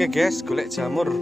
Oke guys, golek jamur.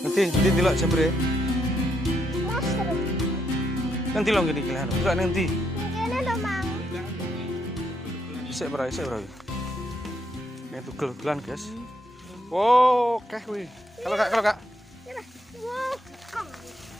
Nanti, nanti delok jamur ya. Nanti lo gini kalian. Delok nanti. Ini lho, Mang. Bro, isek bro. Ini tugel-tugelan guys. Wow, oke kuwi. Kalau kak, kalau kak.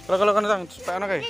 Kalau kalau kan tang, pak anak kayak.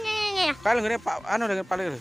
Kalian gini pak anu dengan paling.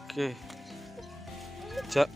Oke. Ja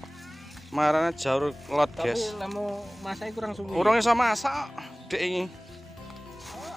marana jaur lot guys. Tapi lemu masaknya kurang suwi. Urung iso masak, Dek ini.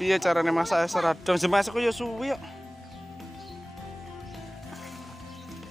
Piye carane masak seradong? Jemasak ya suwi kok.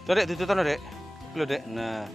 Tuh Dek, ditutup Dek. Lho Dek. Nah,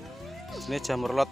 ini jamur lot.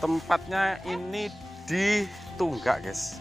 Tempatnya ini di Tunggak, guys.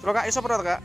Kalau Kak iso perut, Kak?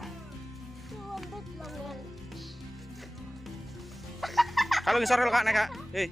Kalau ngisor Kak nek, Kak. Hei,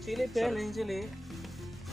cilik ben, cilik.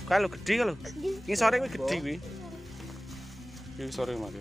Kalau gede kalau. Ngisore kuwi gede kuwi. Iki sore mari.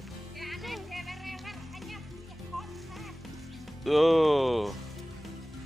Tuh.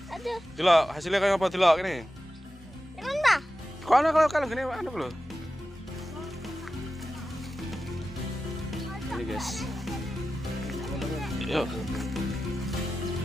Aduh, Delok hasilnya kayak apa delok kene. ini entah. Kalau kalau kalau gini anu lho. Ini guys. Yo.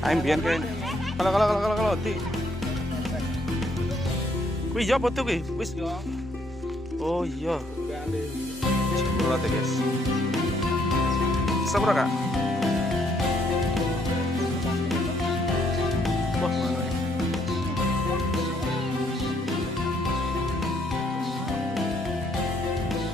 Ayo biyen kan. Kalau kalau kalau kalau kalau ti. Kuwi ya apa tuh kuwi? Wis. Oh iya. Berat ya guys. Sabra kak. Wah, ya?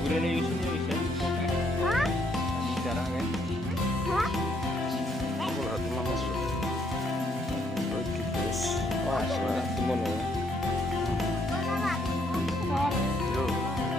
Gurene Yusuf ya bisa. Hah? Jarak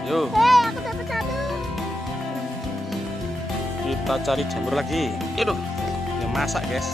yo. Hei, aku dapat satu. Kita cari jamur lagi. Itu. Yang masak guys.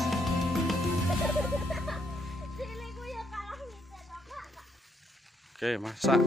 Oke, masak.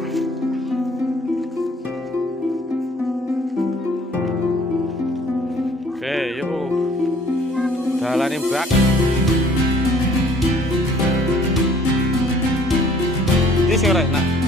Oke, yuk. Dalane bak. Ini ora enak.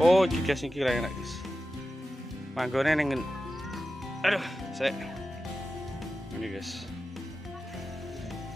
Oh, guys iki ora enak, guys. Manggone ning Aduh, sik. Ini guys.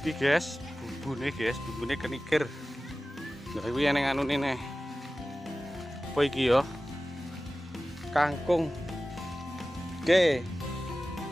Iki guys, bumbune guys, bumbune kenikir. Nah, iki yang anu nih. Apa ya? Kangkung. Oke.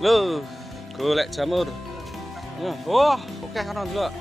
Lho, golek jamur. Oh, oke kan dulu.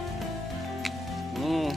Hmm.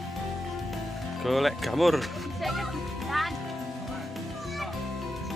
Golek jamur.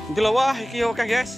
Iki lho wah, iki oke guys.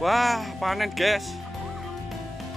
Wah, panen guys.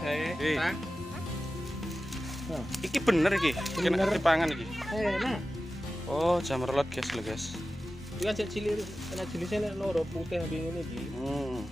Eh, Eh. tang. Iki bener iki. Kena dipangan iki. Eh, nah. Oh, jamur lot guys lho guys. Kan cek cilik, karena jenisnya nek loro putih ambing ini iki. Hmm.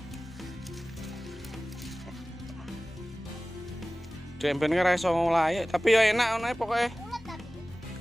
Dempen ora iso ngolahi, tapi ya enak ngono pokoke. Ulet tapi.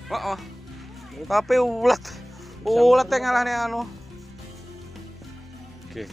Heeh. Tapi ulet. Ulet yang ngalahne anu. Oke.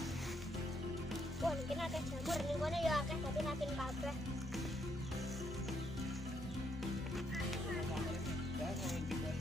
Wah, mungkin akeh jamur ning kono ya akeh kabeh.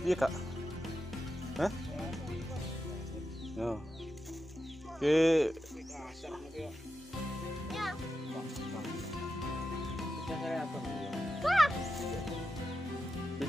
Iya, Kak. Hah? Yo. Oke, Ya.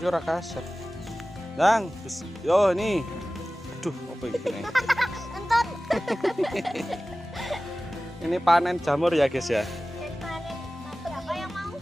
Ora kasar. Dang, yo ini. Apa ini? Ini panen jamur ya, guys ya. Panen berapa yang mau?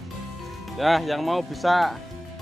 Ya, yang mau bisa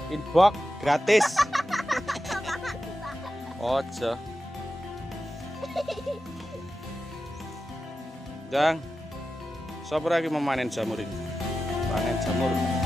inbox gratis. Ojo. Jang. Siapa lagi memanen jamur ini? Panen jamur.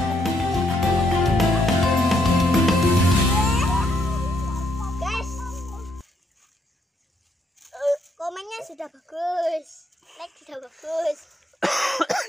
Bagus.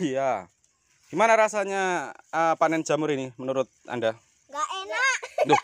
Iya. Gimana rasanya eh, panen jamur ini menurut Anda? Enggak enak. Duh,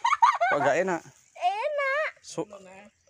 kok nggak enak? Enak. So,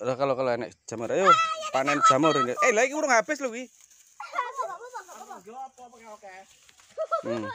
lah kalau kalau enak jamur, ayo panen jamur ini. Eh, lagi urung habis loh, wi. Hmm.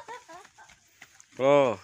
Oh,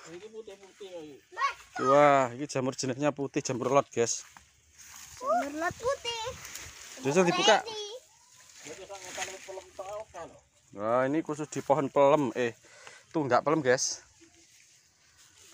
ya. wah, ini jamur jenisnya putih, jamur lot, guys. Jamur lot putih. Bisa dibuka. Ready. Wah, ini khusus di pohon pelem. Eh, tuh nggak pelem, guys.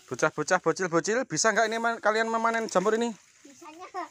Bocah-bocah, bocil-bocil, bisa nggak ini man- kalian memanen jamur ini? Bisanya.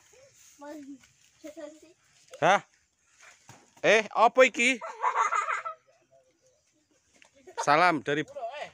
Hah? Eh, apa iki? Salam dari eh.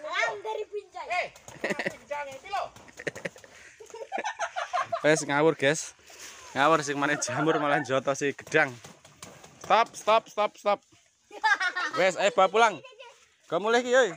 Salam dari Binjai. Eh, pinjang iki lho. Wes ngawur, guys. Ngawur sing manen jamur malah joto si gedang. Stop, stop, stop, stop. Wes, ayo bawa pulang. Kamu ki, yoi.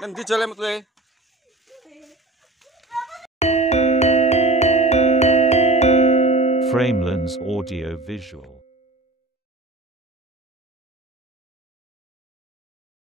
Nanti jalan metu e. Framelands Audio Visual.